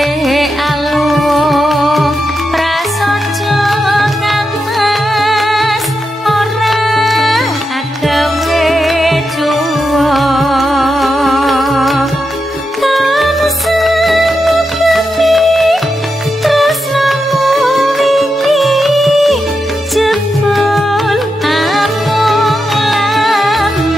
an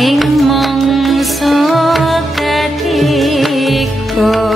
ing mangsa ketika